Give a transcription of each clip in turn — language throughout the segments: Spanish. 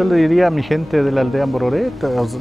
Yo le diría a mi gente de la aldea Mororé,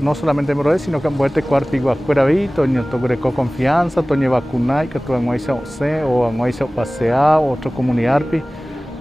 no solamente Mororé, sino que en Boete Cuarpi Guacueraví, Toño Togreco Confianza, Toño Vacunay, que tu en Moisa Ose, o en Moisa Pasea, otro comunidad,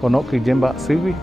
o no, que Yemba Sibi,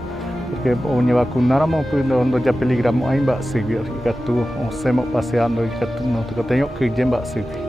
porque Oña Vacunáramos, pues donde ya peligramos ahí, va Sibi, que tu, o paseando, y que tu no te tengo que Yemba Sibi.